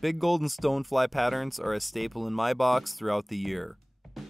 Big golden stonefly patterns are a staple in my box throughout the year.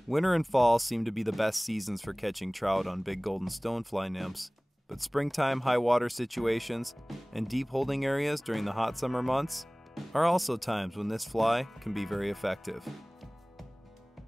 Winter and fall seem to be the best seasons for catching trout on big golden stonefly nymphs, but springtime high water situations and deep holding areas during the hot summer months are also times when this fly can be very effective.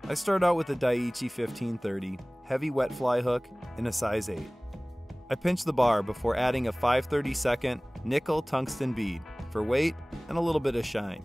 I start out with a Daiichi 1530 heavy wet fly hook in a size 8. I pinch the bar before adding a 532nd nickel tungsten bead for weight and a little bit of shine.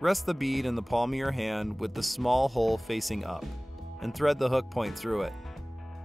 Rest the bead in the palm of your hand with the small hole facing up and thread the hook point through it.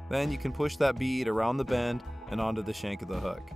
Then you can push that bead around the bend and onto the shank of the hook.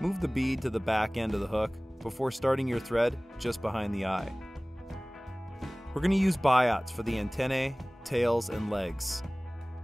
Move the bead to the back end of the hook before starting your thread just behind the eye. We're going to use biots for the antennae, tails, and legs.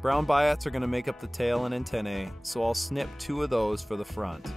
Brown biots are going to make up the tail and antennae, so I'll snip two of those for the front.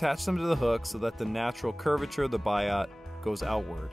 Attach them to the hook so that the natural curvature of the biot goes outward.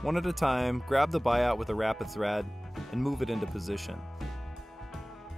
One at a time, grab the biot with a rapid thread and move it into position.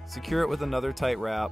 Secure it with another tight wrap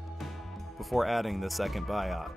before adding the second biot.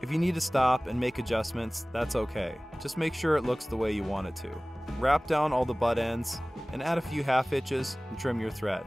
If you need to stop and make adjustments, that's okay. Just make sure it looks the way you want it to. Wrap down all the butt ends and add a few half hitches and trim your thread.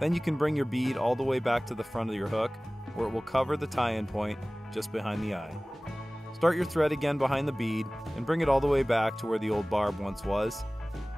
Then you can bring your bead all the way back to the front of your hook where it will cover the tie-in point just behind the eye. Start your thread again behind the bead and bring it all the way back to where the old barb once was,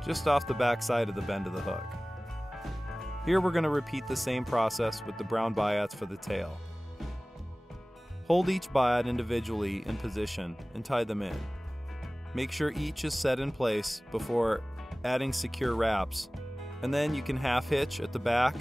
just off the back side of the bend of the hook. Here we're going to repeat the same process with the brown biots for the tail. Hold each biot individually in position and tie them in. Make sure each is set in place before adding secure wraps, and then you can half hitch at the back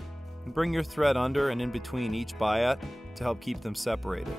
and bring your thread under and in between each biot to help keep them separated.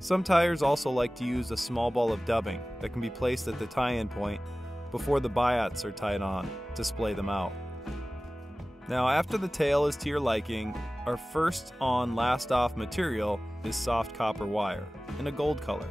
Some tyers also like to use a small ball of dubbing that can be placed at the tie-in point before the biots are tied on to splay them out. Now after the tail is to your liking, our first on last off material is soft copper wire in a gold color.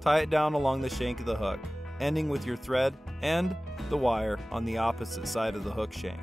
Tie it down along the shank of the hook, ending with your thread and the wire on the opposite side of the hook shank.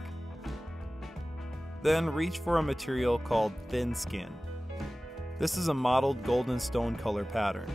Then reach for a material called thin skin. This is a mottled golden stone color pattern.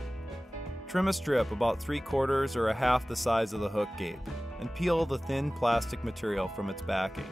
Trim a strip about 3 quarters or a half the size of the hook gape and peel the thin plastic material from its backing.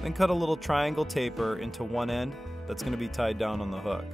Then cut a little triangle taper into one end that's going to be tied down on the hook.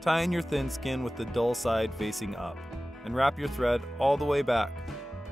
Tie in your thin skin with the dull side facing up and wrap your thread all the way back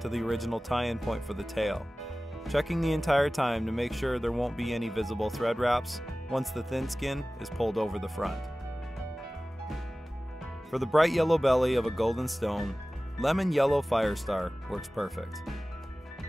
to the original tie-in point for the tail checking the entire time to make sure there won't be any visible thread wraps once the thin skin is pulled over the front. For the bright yellow belly of a golden stone, lemon yellow Firestar works perfect.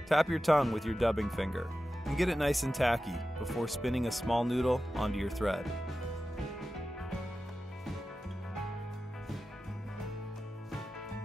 Tap your tongue with your dubbing finger and get it nice and tacky before spinning a small noodle onto your thread.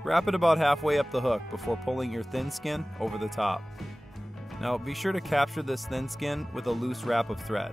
Wrap it about halfway up the hook before pulling your thin skin over the top. Now be sure to capture this thin skin with a loose wrap of thread.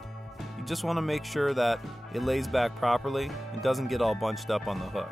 You just want to make sure that it lays back properly and doesn't get all bunched up on the hook.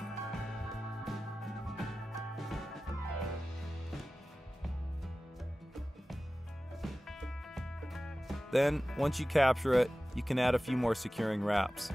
Then, once you capture it, you can add a few more securing wraps.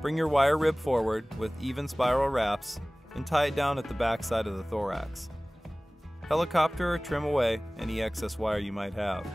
Bring your wire rib forward with even spiral wraps and tie it down at the back side of the thorax. Helicopter or trim away any excess wire you might have.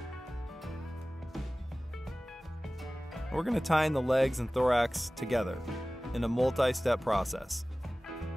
We're going to tie in the legs and thorax together in a multi-step process.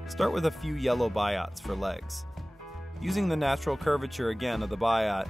Start with a few yellow biots for legs. Using the natural curvature again of the biot,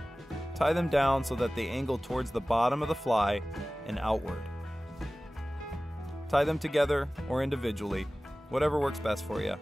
tie them down so that they angle towards the bottom of the fly and outward. Tie them together or individually, whatever works best for you.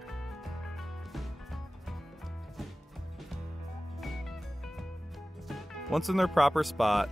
Once in their proper spot,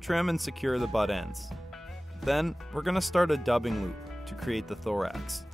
trim and secure the butt ends. Then, we're going to start a dubbing loop to create the thorax.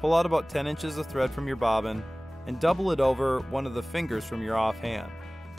Pull out about 10 inches of thread from your bobbin and double it over one of the fingers from your offhand,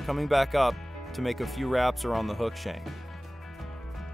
coming back up to make a few wraps around the hook shank.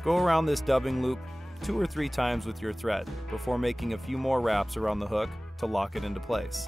Go around this dubbing loop two or three times with your thread before making a few more wraps around the hook to lock it into place.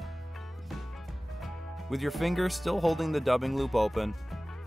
With your finger still holding the dubbing loop open,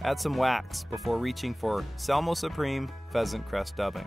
add some wax before reaching for Salmo Supreme Pheasant Crest Dubbing.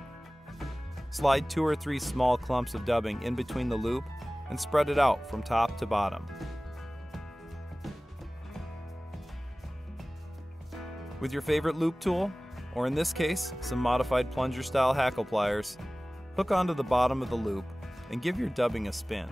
Slide two or three small clumps of dubbing in between the loop and spread it out from top to bottom. With your favorite loop tool, or in this case, some modified plunger style hackle pliers, hook onto the bottom of the loop and give your dubbing a spin.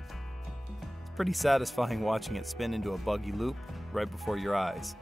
Pretty satisfying watching it spin into a buggy loop right before your eyes.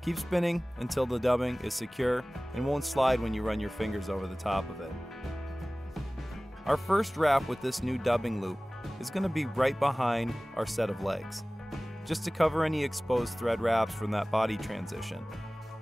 Keep spinning until the dubbing is secure and won't slide when you run your fingers over the top of it. Our first wrap with this new dubbing loop is going to be right behind our set of legs, just to cover any exposed thread wraps from that body transition,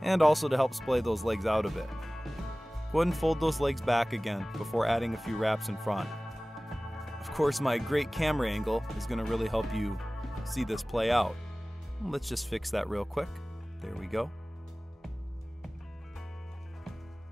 and also to help splay those legs out a bit. Go ahead and fold those legs back again before adding a few wraps in front. Of course, my great camera angle is going to really help you see this play out. Let's just fix that real quick. There we go.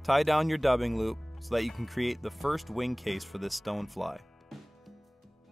Tie down your dubbing loop so that you can create the first wing case for this stonefly.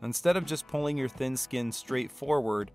Instead of just pulling your thin skin straight forward,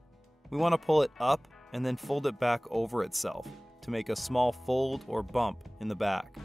we want to pull it up and then fold it back over itself to make a small fold or bump in the back.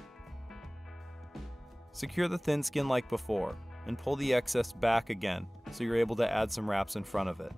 Secure the thin skin like before and pull the excess back again so you're able to add some wraps in front of it.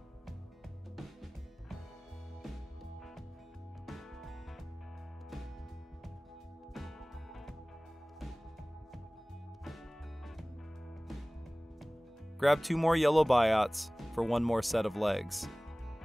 Grab two more yellow biots for one more set of legs.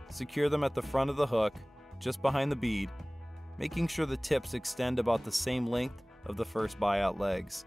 Secure them at the front of the hook, just behind the bead, making sure the tips extend about the same length of the first biot legs.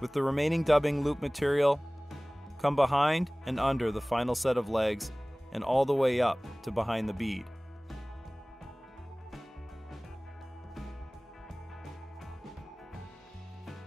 With the remaining dubbing loop material, come behind and under the final set of legs and all the way up to behind the bead.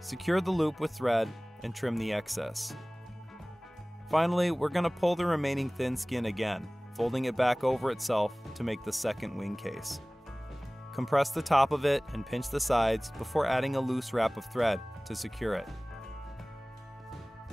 Secure the loop with thread and trim the excess. Finally, we're going to pull the remaining thin skin again, folding it back over itself to make the second wing case. Compress the top of it and pinch the sides before adding a loose wrap of thread to secure it.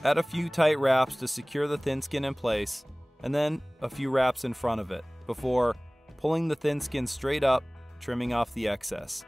Add a few tight wraps to secure the thin skin in place and then a few wraps in front of it before pulling the thin skin straight up, trimming off the excess.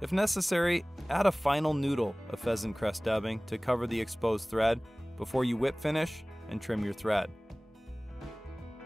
If necessary, add a final noodle of pheasant crest dubbing to cover the exposed thread before you whip finish and trim your thread.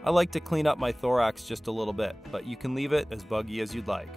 I like to clean up my thorax just a little bit, but you can leave it as buggy as you'd like.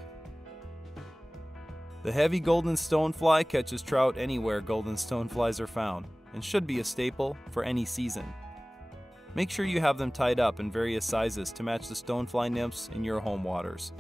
The heavy golden stonefly catches trout anywhere golden stoneflies are found and should be a staple for any season. Make sure you have them tied up in various sizes to match the stonefly nymphs in your home waters.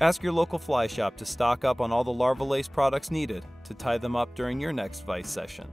Ask your local fly shop to stock up on all the larva lace products needed to tie them up during your next Vice session.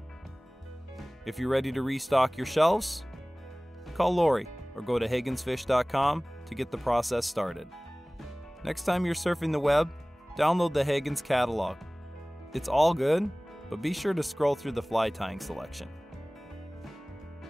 If you're ready to restock your shelves, call Lori or go to hagensfish.com to get the process started. Next time you're surfing the web, download the Hagens catalog. It's all good, but be sure to scroll through the fly tying selection.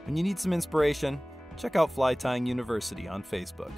When you need some inspiration, check out Fly Tying University on Facebook.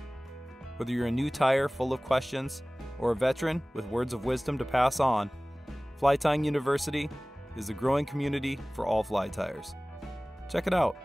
Whether you're a new tyer full of questions or a veteran with words of wisdom to pass on, Fly Tying University is a growing community for all fly tyers. Check it out.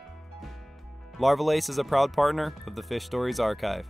Larvalace is a proud partner of the Fish Stories Archive.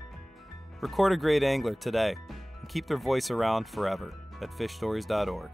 Record a great angler today and keep their voice around forever at fishstories.org.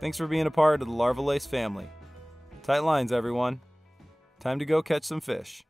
Thanks for being a part of the Larvalace family. Tight lines, everyone. Time to go catch some fish.